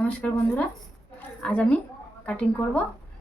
নমস্কার বন্ধুরা, আজ আমি কাটিং করব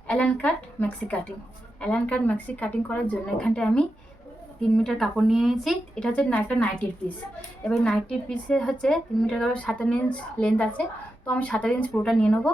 A line cut maxi cutting A line cut maxi cutting করার জন্য এখানটায় আমি তিন মিটার কাপড় নিয়ে নিয়েছি। এটা হচ্ছে একটা নাইটির পিস এবার নাইটির পিসে হচ্ছে তিন মিটার কাপড় সাতান্ন ইঞ্চ লেন্থ আছে। তো আমি সাতান্ন ইঞ্চ পুরোটা নিয়ে নেব।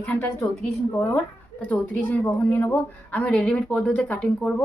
এখানটা চৌত্রিশ ইঞ্চ বহর তো চৌত্রিশ ইঞ্চ বহর নিয়ে নেব। আমি রেডিমেড পদ্ধতিতে কাটিং করব।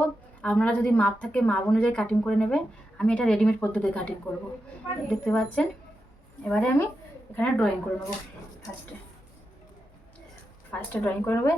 আপনারা যদি মাপ থাকে, মাপ অনুযায়ী কাটিং করে নেবেন। আমি এটা রেডিমেড পদ্ধতিতে কাটিং করব। দেখতে পাচ্ছেন? এবারে আমি এখানে ড্রয়িং করে নেব। ফার্স্টে ফার্স্টে ড্রয়িং করে নেবে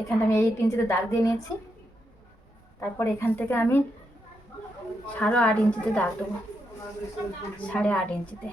এখানটা আমি এই ইঞ্চিতে দাগ দিয়ে নিয়েছি। তারপর এখান থেকে আমি সাড়ে আট ইঞ্চিতে দাগ দেবো। সাড়ে আট ইঞ্চিতে।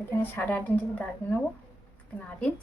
এখানে সাড়ে আট ইঞ্চিতে দাগ দিয়ে নেব। এখানে আট ইঞ্চ,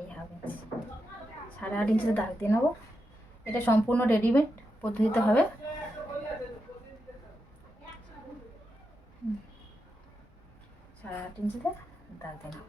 এই হাফ ইঞ্চ। সাড়ে আট ইঞ্চিতে দাগ দিয়ে নেব। এটা সম্পূর্ণ রেডিমেড পদ্ধতিতে হবে। আট ইঞ্চিতে দাগ নেব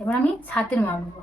এবার আমি ছাতির মাপ নেব।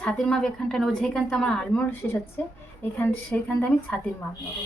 ছাতির মাপ এখানটা নেব যেখানটা আমার আলমোড় শেষ হচ্ছে, এখান সেইখানটা আমি ছাতির মাপ নেব।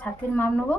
ছাতির মাপ নেব,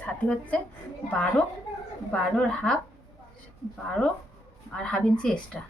ছাতি হচ্ছে বারো, বারোর হাফ, বারো আর হাফ ইঞ্চি এক্সট্রা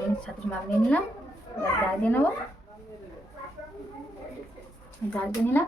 এই ছাতির মাপ নিয়ে নিলাম দাগ দিয়ে নেব। দাগ দিয়ে নিলাম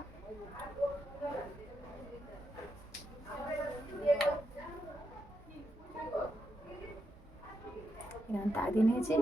এখানে দাগ দিয়ে নিয়েছি।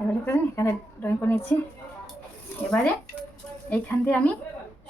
এবারে এখানে ড্রয়িং করে নিয়েছি। এবারে এইখান দিয়ে আমি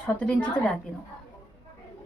সতেরো ইঞ্চিতে দাগ দিয়ে নেব।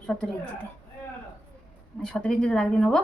সতেরো ইঞ্চিতে। সতেরো ইঞ্চিতে দাগ দিয়ে নেব।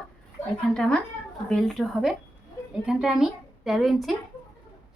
এইখানটা আমার বেল্ট হবে। এইখানটা আমি তেরো ইঞ্চি,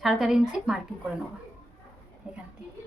সাড়ে তেরো ইঞ্চি মার্কিং করে নেব। এখান থেকে।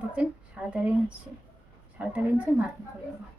দেখছেন? সাড়ে তেরো ইঞ্চি, সাড়ে তেরো ইঞ্চি মার্কিং করে নেব।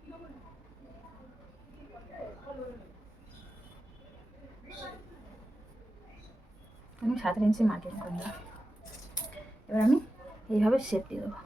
আমি সাতের ইঞ্চি মার্কিং করলাম এবার আমি এইভাবে শেপ দিয়ে দেবো।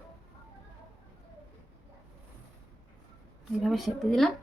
এইভাবে শেপ দিয়ে দিলাম।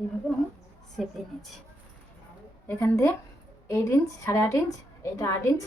এইভাবে আমি শেপ দিয়ে নিয়েছি। এখান দিয়ে এইট ইঞ্চ সাড়ে আট ইঞ্চ এইটা আট ইঞ্চ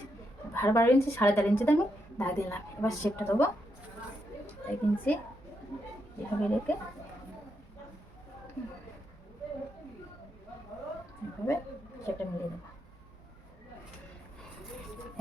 সাড়ে বারো ইঞ্চি সাড়ে তেরো ইঞ্চিতে আমি দাগ দিলাম। এবার শেপটা দেবো। এক ইঞ্চি এভাবে রেখে এভাবে সেটা মিলিয়ে দেবো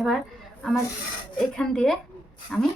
এবার আমার এইখান দিয়ে আমি,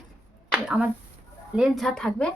আমার লেন্স যা থাকবে,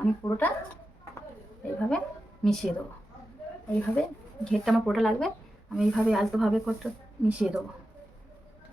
আমি পুরোটা এইভাবে মিশিয়ে দেবো। এইভাবে ঘেরটা আমার পুরোটা লাগবে, আমি এইভাবে আলতোভাবে করতে মিশিয়ে দেবো।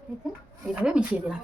দেখুন, এইভাবে মিশিয়ে দিলাম।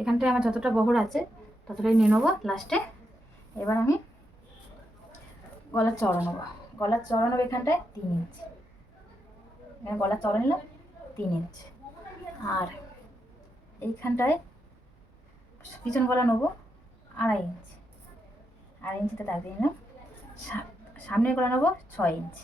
এখানটায় আমার যতটা বহর আছে, ততটাই নিয়ে নেব লাস্টে এবার আমি গলার চড়া নেব। গলার চড়া নেব এখানটায় তিন ইঞ্চ এখানে গলার চড়া নিলাম, তিন ইঞ্চ আর এইখানটায় পিছন গলা নেব আড়াই ইঞ্চ আড়াই ইঞ্চিতে দাগ দিয়ে নিলাম। সামনের গলা নেব ছয় ইঞ্চ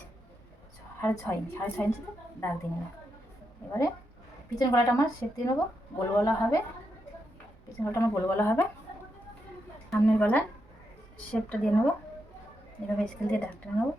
সাড়ে ছয় ইঞ্চ সাড়ে ছয় ইঞ্চিতে দাগ দিয়ে নিলাম। এবারে পিছন গলাটা আমার শেপ দিয়ে নেব, গোল গলা হবে। পিছন গলাটা আমার গোল গলা হবে। সামনের গলার শেপটা দিয়ে নেব। এভাবে স্কেল দিয়ে দাগটা নেব।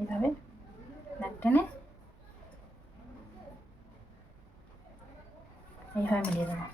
এইভাবে দাগ টেনে এইভাবে মিলিয়ে দেবো।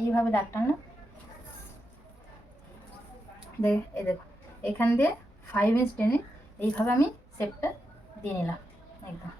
এইভাবে দাগ টানলাম দেখ এই দেখো, এখান দিয়ে ফাইভ ইঞ্চ টেনে এইভাবে আমি শেপটা দিয়ে নিলাম, একদম।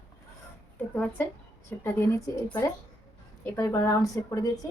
দেখতে পাচ্ছেন? শেপটা দিয়ে নিচ্ছি, এরপরে এরপরে রাউন্ড শেপ করে দিয়েছি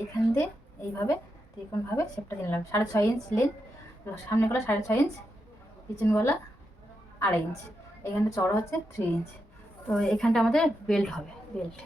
এইখান দিয়ে এইভাবে ত্রিকোণভাবে শেপটা দিয়ে নিলাম। সাড়ে ছয় ইঞ্চ লেন সামনে গলা সাড়ে ছয় ইঞ্চ পিছন গলা আড়াই ইঞ্চ। এখানটা চড়া হচ্ছে থ্রি ইঞ্চ। তো এখানটা আমাদের বেল্ট হবে বেল্ট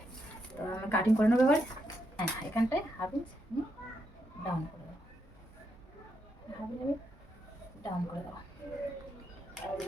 তো আমি কাটিং করে নেব এবার। হ্যাঁ এখানটায় হাফ ইঞ্চ আমি ডাউন করে দেবো। হাফ ডাউন করে দেবো।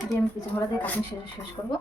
দিয়ে আমি পিছন গলা দিয়ে কাটিং শেষ শেষ করব।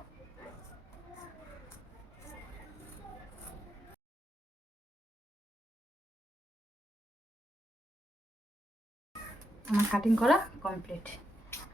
আমার কাটিং করা কমপ্লিট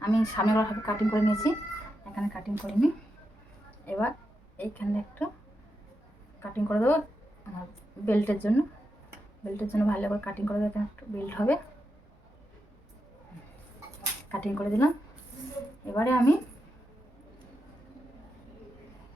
আমি সামনে গলাভাবে কাটিং করে নিয়েছি। এখানে কাটিং করে নিই এবার এইখানে একটু কাটিং করে দেবো, আমার বেল্টের জন্য। বেল্টের জন্য ভালো করে কাটিং করে দেবো, এখানে একটু বেল্ট হবে। কাটিং করে দিলাম। এবারে আমি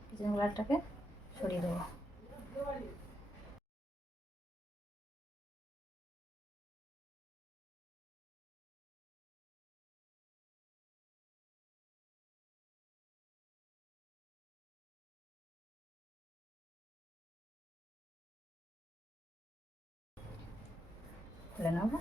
পিছন গলাটাকে সরিয়ে দেবো। খুলে নেব।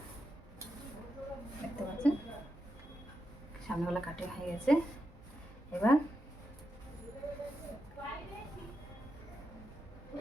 দেখতে পাচ্ছেন? সামনেগুলো কাটিং হয়ে গেছে। এবার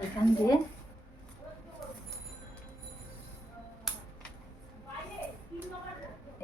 এখান দিয়ে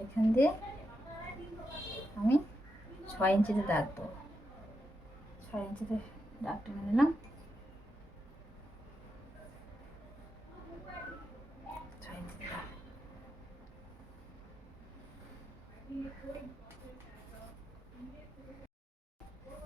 এখান দিয়ে আমি ছয় ইঞ্চিতে দাগ দেবো। ছয় ইঞ্চিতে দাগ টেনে নিলাম ছয় ইঞ্চিতে দাগ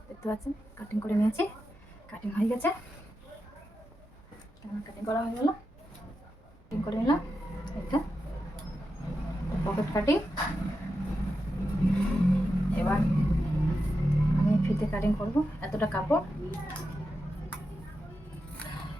দেখতে পাচ্ছেন? কাটিং করে নিয়েছি। কাটিং হয়ে গেছে। আমার কাটিং করা হয়ে গেল? কাটিং করে নিলাম। এটা পকেট কাটিং এবার আমি ফিতে কাটিং করব। এতটা কাপড়।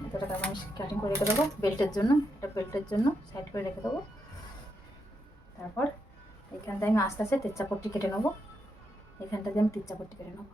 এতটা কাপড় আমি কাটিং করে রেখে দেবো। বেল্টের জন্য এটা বেল্টের জন্য সাইড করে রেখে দেবো। তারপর এখানটা আমি আস্তে আস্তে তেচ্চা কেটে নেব। এখানটা দিয়ে আমি তেচ্চা পট্টি কেটে নেব।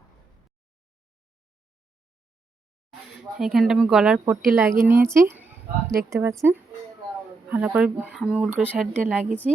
এখানটা আমি গলার পট্টি লাগিয়ে নিয়েছি, দেখতে পাচ্ছেন? ভালো করে আমি উল্টো সাইড দিয়ে লাগিয়েছি।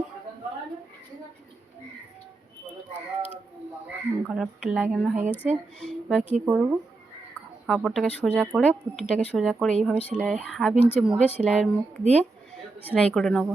গলার পট্টি লাগানো হয়ে গেছে। এবার কী করব? কাপড়টাকে সোজা করে, পট্টিটাকে সোজা করে এইভাবে সেলাই, হাফ ইঞ্চি মুড়ে সেলাইয়ের মুখ দিয়ে সেলাই করে নেব।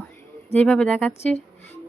যেইভাবে দেখাচ্ছি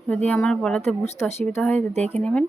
যদি আমার বলাতে বুঝতে অসুবিধা হয় দেখে নেবেন।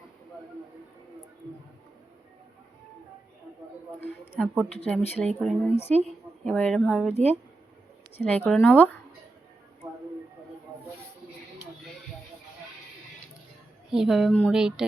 পট্টিটা আমি সেলাই করে নিয়েছি। এবার এরমভাবে দিয়ে সেলাই করে নেব। এইভাবে মুড়ে এটা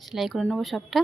সেলাই করে নেব সবটা।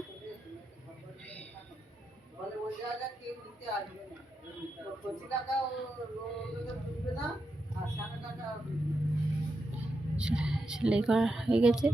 সেলাই করা হয়ে গেছে।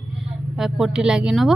এবার পট্টি লাগিয়ে নেব।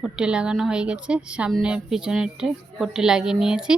পট্টি লাগানো হয়ে গেছে। সামনে পিছনেরটা পট্টি লাগিয়ে নিয়েছি।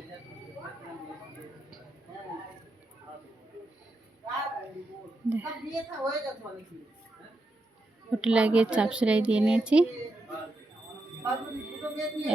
পট্টি লাগিয়ে চাপ সেলাই দিয়ে নিয়েছি।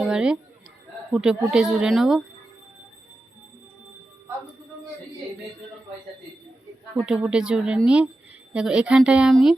এবারে ফুটে ফুটে জুড়ে নেব। ফুটে ফুটে জুড়ে নিয়ে দেখো, এখানটায় আমি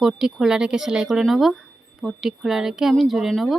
পট্টি খোলা রেখে সেলাই করে নেব। পট্টি খোলা রেখে আমি জুড়ে নেব।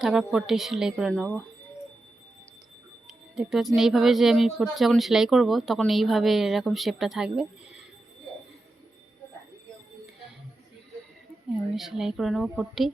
তারপর পট্টি সেলাই করে নেব। দেখতে পাচ্ছেন, এইভাবে যে আমি পট্টি যখন সেলাই করব, তখন এইভাবে এরকম শেপটা থাকবে। এভাবে সেলাই করে নেব পট্টি।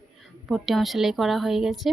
পট্টি আমার সেলাই করা হয়ে গেছে।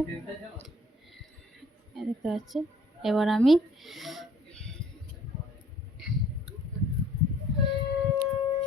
দেখতে পাচ্ছেন? এবার আমি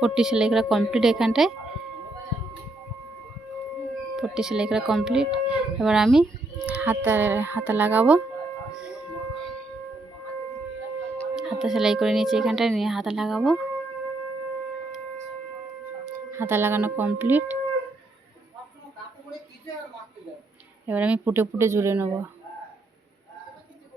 পট্টি সেলাই করা কমপ্লিট এখানটায়। পট্টি সেলাই করা কমপ্লিট এবার আমি হাতা হাতা লাগাবো। হাতা সেলাই করে নিয়েছি এখানটায়, নিয়ে হাতা লাগাবো। হাতা লাগানো কমপ্লিট এবার আমি পুটে পুটে জুড়ে নেব।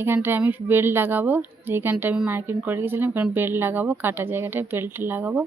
এখানটায় আমি বেল্ট লাগাবো। যেখানটা আমি মার্কিং করে রেখেছিলাম কারণ বেল্ট লাগাবো, কাটা জায়গাটায় বেল্ট লাগাবো।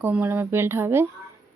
কোমর আমার বেল্ট হবে।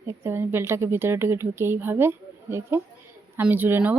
দেখতে পাচ্ছি বেল্টটাকে ভিতরে ঢুকে এইভাবে রেখে আমি জুড়ে নেব।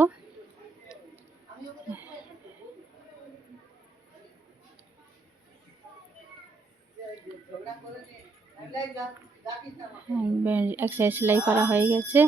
এক সাইড সেলাই করা হয়ে গেছে।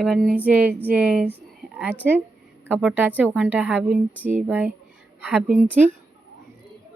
এবার নিচে যে আছে, কাপড়টা আছে, ওখানটা half inch by half inch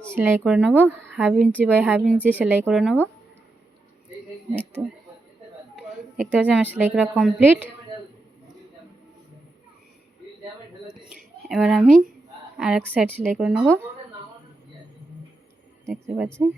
সেলাই করে নেব। Half inch by half inch সেলাই করে নেব। দেখতে দেখতে পাচ্ছি আমার সেলাই করা কমপ্লিট এবার আমি আরেক সাইড সেলাই করে নেব। দেখতে পাচ্ছেন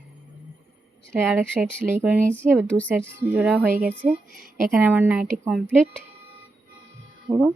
সেলাই আরেক সাইড সেলাই করে নিয়েছি, এবার দু সাইড জোড়া হয়ে গেছে। এখানে আমার নাইটি কমপ্লিট পুরো।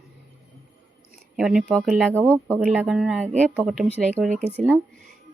এবার আমি পকেট লাগাবো। পকেট লাগানোর আগে পকেটটা আমি সেলাই করে রেখেছিলাম।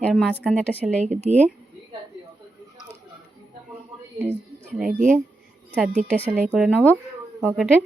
এবার মাঝখান দিয়ে একটা সেলাই দিয়ে সেলাই দিয়ে চারদিকটা সেলাই করে নেব পকেটে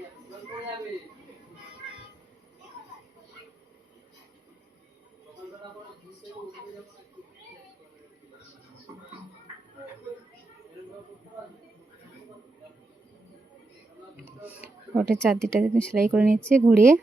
ওটা চারদিকটা সেলাই করে নিচ্ছে ঘুরিয়ে।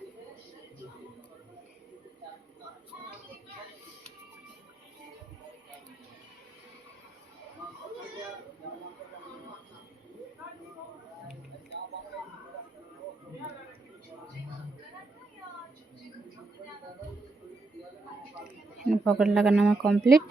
পকেট লাগানো আমার কমপ্লিট।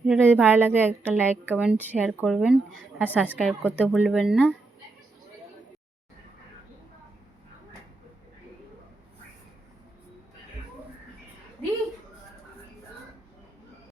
ভিডিওটা যদি ভালো লাগে একটা লাইক কমেন্ট শেয়ার করবেন আর সাবস্ক্রাইব করতে ভুলবেন না।